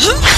Huh!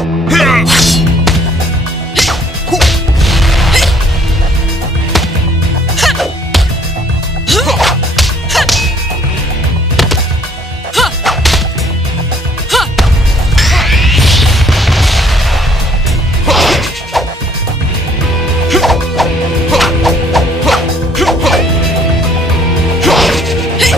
Hey!